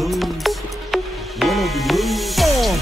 lose? We lose?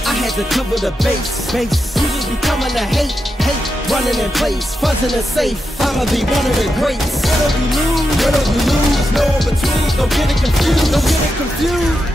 I had to cover the base. Base. Users be coming to hate, hate. Running in place, fuzzing and safe. I'ma be one of the greats. Win we lose? Win we lose? No in between. Don't get it confused. Don't get it confused.